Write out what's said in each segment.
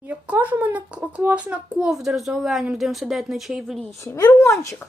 Яка ж у мене класна ковдра з оленем 99 ночей в лісі. Мірончик!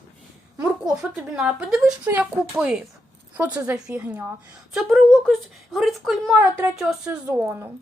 Мурко, що тобі надо? Подивись, що я купив. Що це за фігня? Це брелок із гри в кальмара третього сезону.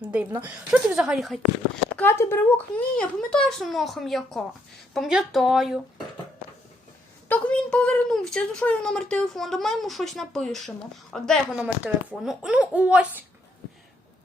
Дивно. Що ти взагалі хотів? Кати брелок? Ні, пам'ятаєш самого хом'яка? Пам'ятаю. Так він повернувся. Ну що його номер телефону? Давай йому щось напишемо. А де його номер телефону? Ну ось.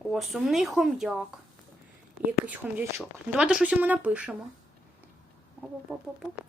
О, сумний хом'як. Якийсь хом'ячок. Ну, давайте щось йому напишемо. Ну,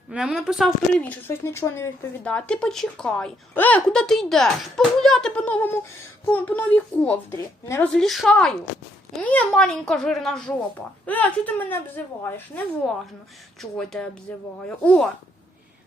Я йому написав привіт, що щось нічого не відповідає. Ти почекай. Е, куди ти йдеш? Погуляти по новому, по, по новій ковдрі. Не розрішаю. Ні, маленька жирна жопа. Е, а чого ти мене обзиваєш? Неважно, чого я тебе обзиваю. О!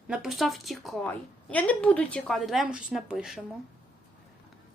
Написав тікай. Я не буду тікати, давай йому щось напишемо.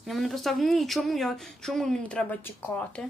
Я йому написав, ні, чому я, чому мені треба тікати?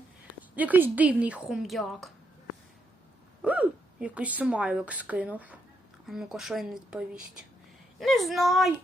Якийсь дивний хом'як. Якийсь смайлик скинув. А ну-ка, що він відповість? Не знаю.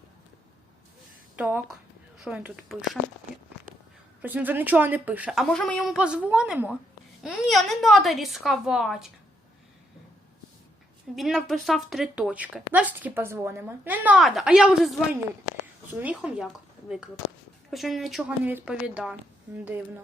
Так, що він тут пише? Щось він вже нічого не пише. А може ми йому позвонимо? Ні, не треба ризикувати. Він написав три точки. Давай все-таки позвонимо. Не треба, а я вже дзвоню. Сумний хом'як виклик. Хоч він нічого не відповідає. Дивно.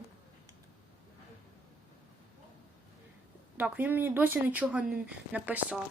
Так, він мені досі нічого не написав.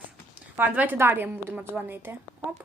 Ладно, давайте далі йому будемо дзвонити. Оп.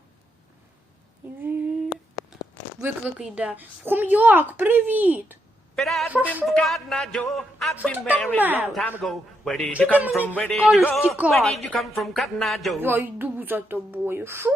Виклик йде. Хом'як, привіт! But I've been forgotten, I Joe. I've been married a long time ago. Where did you come from? Where did you go? Where did you come from, Cotton Eye Joe? Я йду за тобою. Що?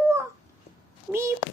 Біп,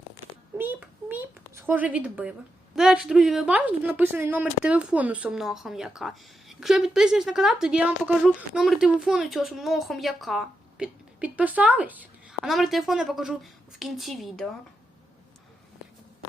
біп, біп. Схоже, відбив. До речі, друзі, ви бачите, тут написаний номер телефону сумного хом'яка. Якщо ви підписуєтесь на канал, тоді я вам покажу номер телефону цього сумного хом'яка. Під, підписались? А номер телефону я покажу в кінці відео.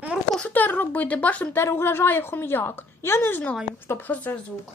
Марко, що тепер робити? Бачите, тепер угрожає хом'як. Я не знаю. Стоп, що це за звук?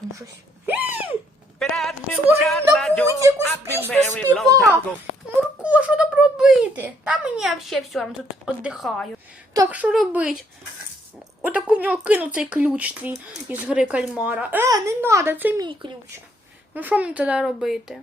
Там щось. Схоже, він на вулиці якусь пісню співав. ago. Мурко, що там робити? Та мені взагалі все, я тут віддихаю. Так, що робить? Отаку в нього кину цей ключ твій із гри кальмара. Е, не треба, це мій ключ. Ну що мені тоді робити?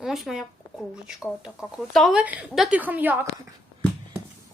Ось моя кружечка отака крута. Але де ти хам'як?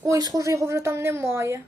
Ой, схоже, його вже там немає.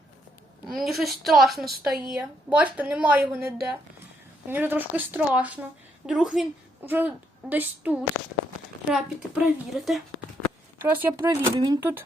Мені щось страшно стає. Бачите, немає його ніде. Мені вже трошки страшно. Друг він вже десь тут. Треба піти перевірити. Зараз я провірю, він тут.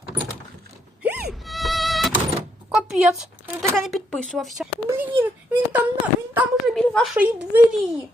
Капець, він таке не підписувався. Блін, він там він там уже біля вашої двері.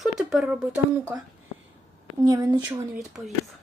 Що тепер робити? А ну-ка. Ні, він нічого не відповів.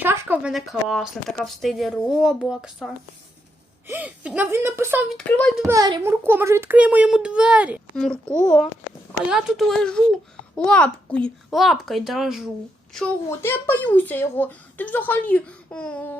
Чашка в мене класна, така в стилі Роблокса. Він, написав відкривай двері. Мурко, може відкриємо йому двері. Мурко, а я тут лежу лапкою, лапкою дрожу. Чого? Та я боюся його. Ти взагалі розумієш,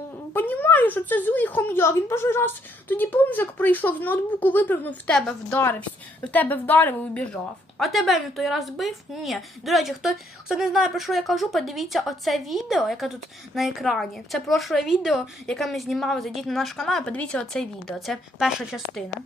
що це злий хом'як. Він перший раз тоді помниш, як прийшов з ноутбуку, випрыгнув в тебе, вдарився. В тебе вдарив і убіжав. А тебе він той раз бив? Ні. До речі, хто, хто не знає, про що я кажу, подивіться оце відео, яке тут на екрані. Це прошле відео, яке ми знімали. Зайдіть на наш канал і подивіться оце відео. Це перша частина.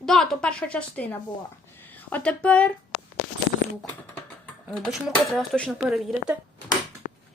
Да, то перша частина була. А тепер звук. Вибач, Марко, треба точно перевірити.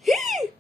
But I've been forgotten, I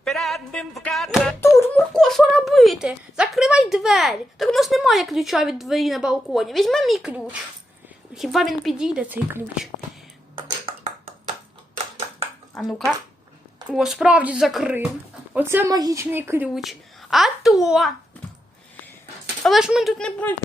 Тут, Мурко, що робити? Закривай двері. Так у нас немає ключа від двері на балконі. Візьми мій ключ. Хіба він підійде цей ключ? А ну-ка. О, справді закрив. Оце магічний ключ. А то. Але ж ми тут не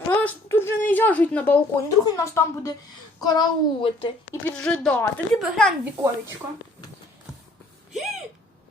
Тут же не можна жити на балконі. Другий нас там буде караулити і піджидати. Ти глянь віконечко.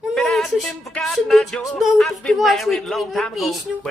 I сидить, знову I've свою time пісню.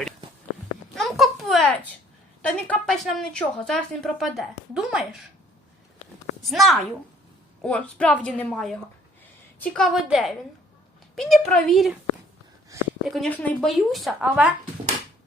Нам капець. Та не капець нам нічого, зараз він пропаде. Думаєш? Знаю. О, справді немає його. Цікаво, де він. Піди провір. Я, звісно, і боюся, але.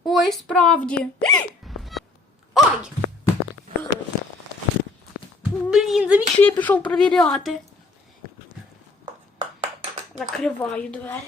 Ой, справді. Ой! Блін, завіщо я пішов провіряти? Закриваю двері.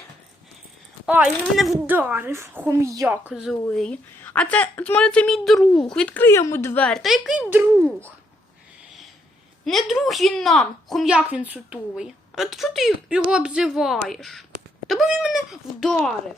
Ай, він мене вдарив, хом'як злий. А це, може, це мій друг. Відкрий йому двері. Та який друг? Не друг він нам, хом'як він сутулий. А що ти його обзиваєш? Та бо він мене вдарив.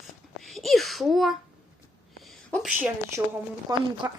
І що? Взагалі нічого, Мурко, а ну-ка.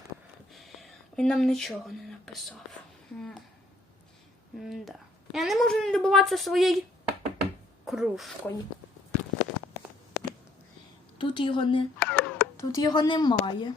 Він нам нічого не написав. М. М-да. Я не можу не любуватися своєю кружкою. Тут його не. Тут його немає.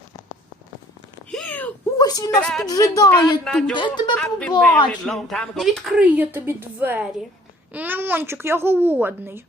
Ось він нас піджидає тут. Я тебе побачив. Не відкрию тобі двері. Мирончик, я голодний.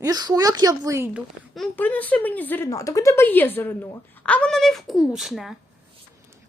І що, як я вийду? Ну, принеси мені зерна. Так у тебе є зерно, а воно невкусне.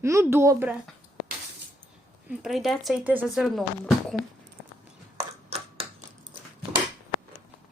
Ну, добре. Прийдеться йти за зерном в руку.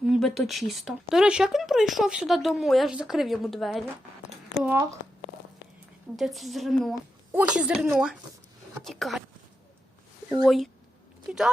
Нібито чисто. До речі, як він прийшов сюди домой? Я ж закрив йому двері. Так. Де це зерно? Ось і зерно. Тікай. Ой. Тікай.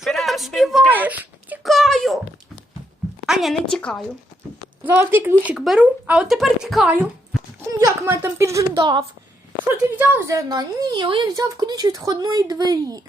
Що ти там співаєш? Тікаю. А ні, не тікаю. Золотий ключик беру, а от тепер тікаю. Як мене там піджидав? Що ти взяв зерна? Ні, я взяв ключ від входної двері.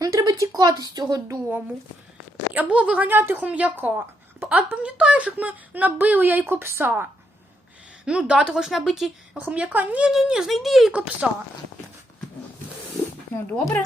Нам треба тікати з цього дому. Або виганяти хом'яка. А пам'ятаєш, як ми набили яйко пса? Ну да, того ж набиті хом'яка. Ні, ні, ні, знайди яйко пса. Ну, добре.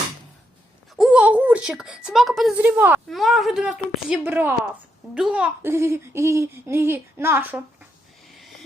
О, огурчик! Собака підозріває. Ну, а ти нас тут зібрав? Да. Нащо?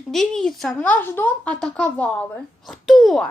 Дивіться, наш дом атакували. Хто?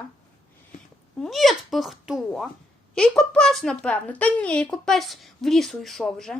Дід би хто? Яйкопес, напевно. Та ні, яйкопес в лісу йшов вже.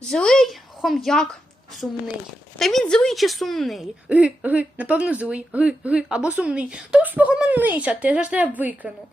Злий хом'як сумний. Та він злий чи сумний? Ги, ги, напевно, злий. Ги, ги, або сумний. То спогомонися, ти я ж тебе викинув.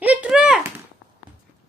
Не треба.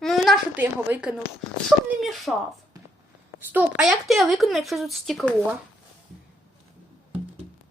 Ну і нащо ти його викинув? Щоб не мішав. Стоп, а як ти його викинув, якщо тут стекло?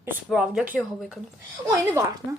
І справді, як я його викинув? Ой, не важно.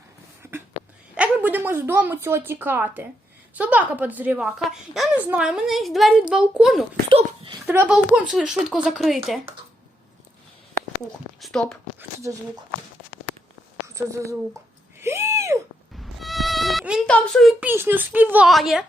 Як ми будемо з дому цього тікати? Собака подзрівака. Я не знаю, у мене є двері від балкону. Стоп! Треба балкон швидко закрити. Ух, стоп. Що це за звук? Що це за звук? Він там свою пісню співає.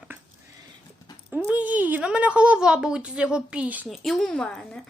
Блін, у мене голова болить з його пісні. І у мене.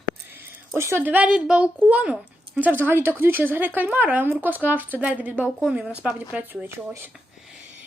Ось що, двері від балкону. Ну, Це взагалі-то ключ з гри кальмара, а Мурко сказав, що це двері від балкону, і вона справді працює чогось.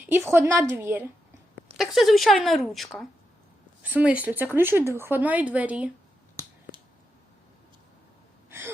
І входна двір. Так це звичайна ручка. В смислі, це ключ від входної двері.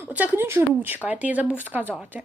Оце ключ ручка, я тобі забув сказати.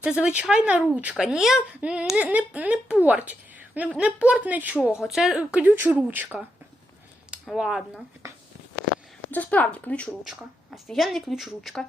Це звичайна ручка. Ні, не, не, не порть. Не, не порт нічого. Це ключ ручка. Ладно. Це справді ключ ручка. Офігенний ключ ручка.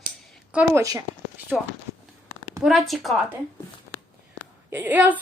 Коротше, все. Пора тікати. Я, я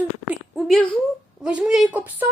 убіжу, візьму яйко пса,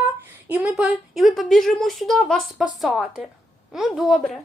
і ми, і ми побіжимо сюди вас спасати. Ну, добре.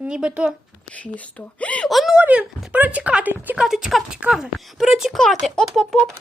Нібито чисто. Оно він! Пора тікати, тікати, тікати, тікати. Пора тікати. Оп-оп-оп.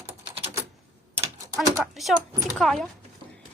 А ну-ка, все, тікаю.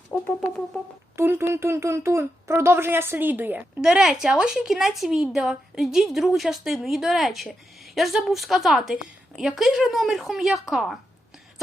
Оп-оп-оп-оп. Тун-тун-тун-тун-тун. Продовження слідує. До речі, а ось і кінець відео. Ждіть другу частину. І до речі, я ж забув сказати, який же номер хом'яка?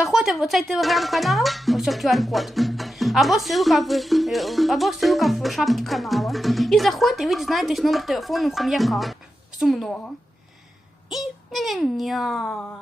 Заходьте в оцей телеграм-канал, ось QR-код, або ссылка в, е, або ссылка в шапці каналу. І заходьте, і ви дізнаєтесь номер телефону хом'яка сумного. І ня-ня-ня.